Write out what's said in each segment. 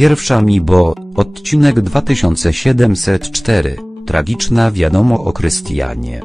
Pierwsza mi bo, odcinek 2704, tragiczna wiadomo o Krystianie.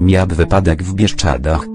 Miał wypadek w Bieszczadach.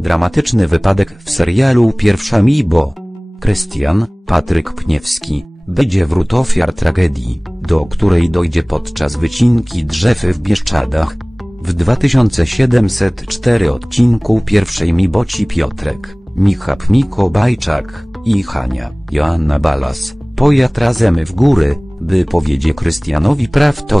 Dramatyczny wypadek w serialu Pierwsza mi bo. Krystian, Patryk Pniewski, będzie wrót ofiar tragedii, do której dojdzie podczas wycinki drzew w Bieszczadach. W 2704 odcinku pierwszej mi boci Piotrek, Michał Miko Bajczak i Hania, Joanna Balas, pojad razem w góry, by powiedzie Krystianowi praw to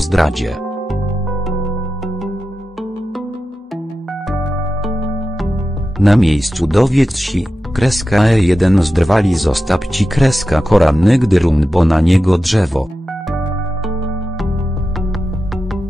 zdradzie. Na miejscu dowiedz si, kreska E1 zdrwali został ci kreska koranny gdy rum bo na niego drzewo.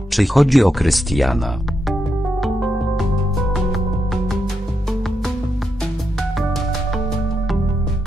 Czy chodzi o Krystiana?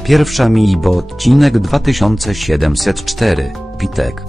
Pierwsza mi bo odcinek 2704, Pitek.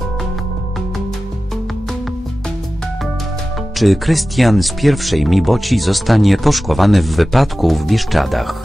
Czy Krystian z pierwszej mi boci zostanie poszkowany w wypadku w Bieszczadach?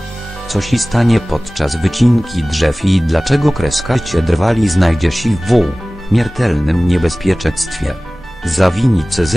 Co się stanie podczas wycinki drzew i dlaczego kreska drwali znajdzie się w śmiertelnym niebezpieczeństwie? Zawini CZ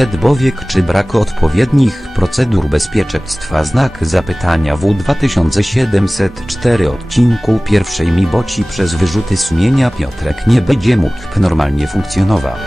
czy brak odpowiednich procedur bezpieczeństwa znak zapytania w 2704 odcinku pierwszej mi boci przez wyrzuty sumienia Piotrek nie będzie mógł normalnie funkcjonować.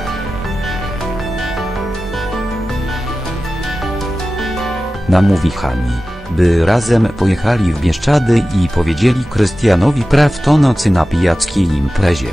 Namówi Hani, by razem pojechali w Bieszczady i powiedzieli Krystianowi praw to nocy na pijackiej imprezie.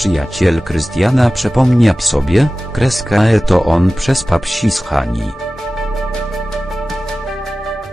Przyjaciel Krystiana przypomniał sobie, kreska E to on przespał psi z Hani.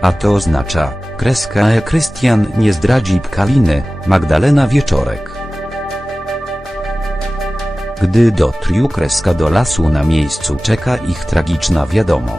A to oznacza, kreska E Krystian nie zdradzi Kaliny, Magdalena Wieczorek. Gdy dotriu kreska do lasu na miejscu czeka ich tragiczna wiadomo.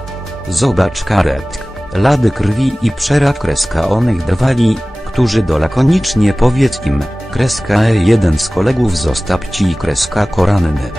Zobacz karetk, lady krwi i przera kreska onych drwali, którzy do lakonicznie powiedz im, kreska E jeden z kolegów został ci kreska koranny.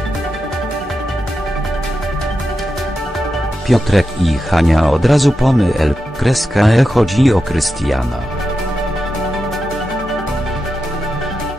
Piotrek i Hania od razu pomyl, kreska E chodzi o Krystiana.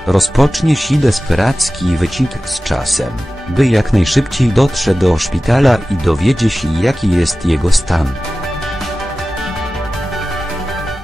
Rozpocznie się desperacki wycik z czasem, by jak najszybciej dotrze do szpitala i dowiedzie się jaki jest jego stan.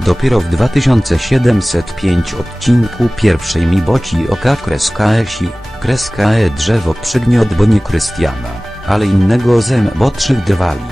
Dopiero w 2705 odcinku pierwszej mi boci oka kreska esi, kreska e drzewo przygniot bo nie Krystiana, ale innego zem botrzych drwali.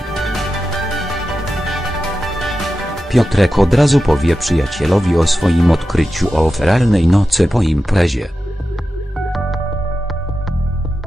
Piotrek od razu powie przyjacielowi o swoim odkryciu o oferalnej nocy po imprezie.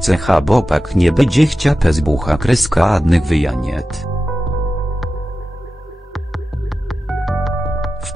Cecha bopak nie będzie chcia pezbucha kreska adnych wyjaniet.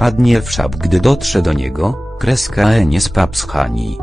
Wpadnie w szab gdy dotrze do niego, kreska e nie spapschani.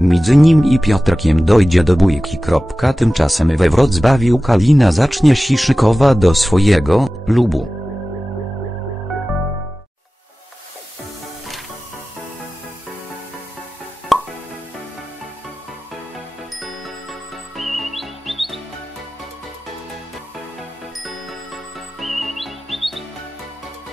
Między nim i Piotrkiem dojdzie do bójki. Tymczasem we Wrocławiu Kalina zacznie się szykowa do swojego, lubu.